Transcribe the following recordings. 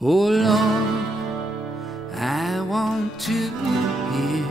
Oh Lord, I want to hear.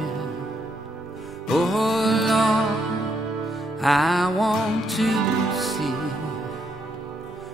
Oh Lord, I want to see.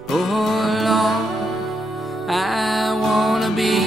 Oh Lord, I want to be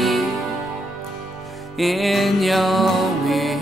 in your will.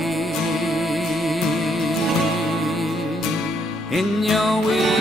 In your will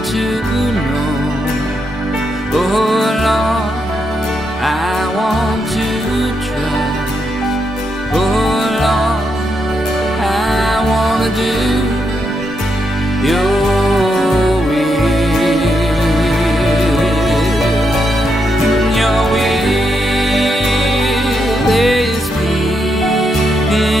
peace.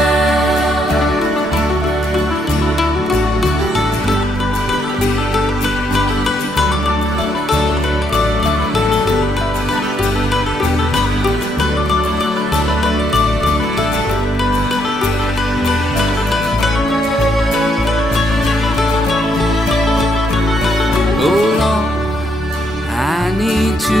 Need to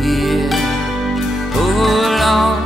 hear. Oh Lord,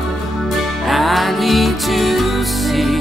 I need to see.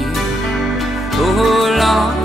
Oh Lord,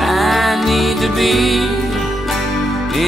I need to be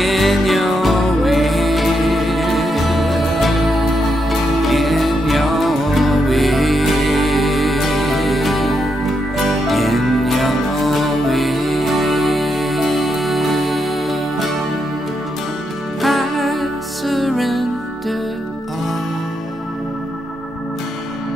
in your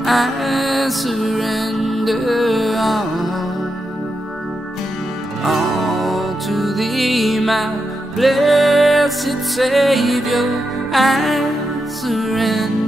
I surrender all. All to thee, my blessed Savior. I surrender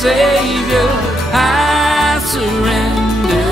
Savior, I surrender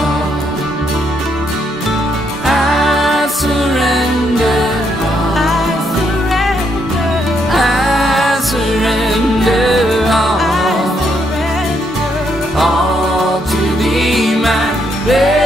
all. I surrender all. I surrender. All. All. to Thee, my.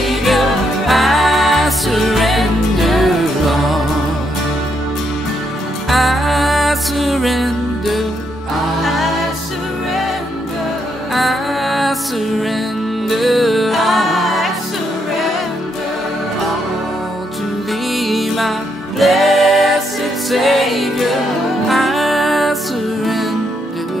Blessed Savior. I surrender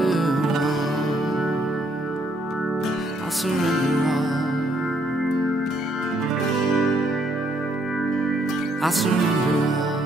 all. I surrender all. I surrender all.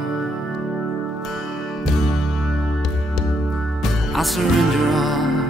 I surrender all.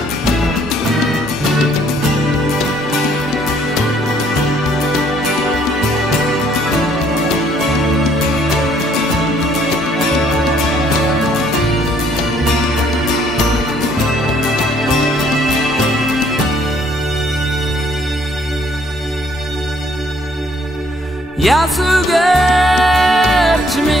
To me.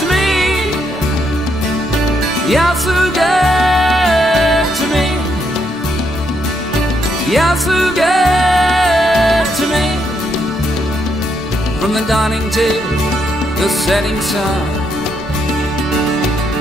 To me. To me. To me. From the dawning till the setting sun,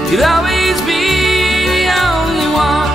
you'll always be the only one.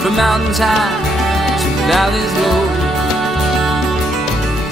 From mountains high to valleys low,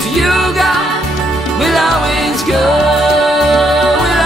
to you, God, we'll always go. We'll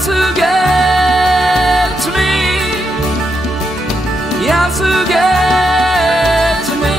You're so to me. You're to me.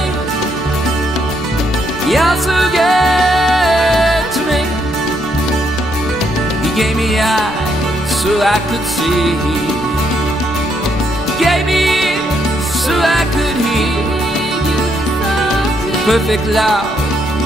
You're so good to me. You gave me eyes so I could see. You gave me so I could hear. Perfect love,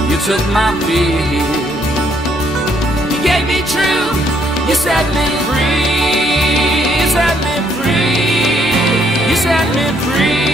you took my fear. You set me free. You set me free. You set me free.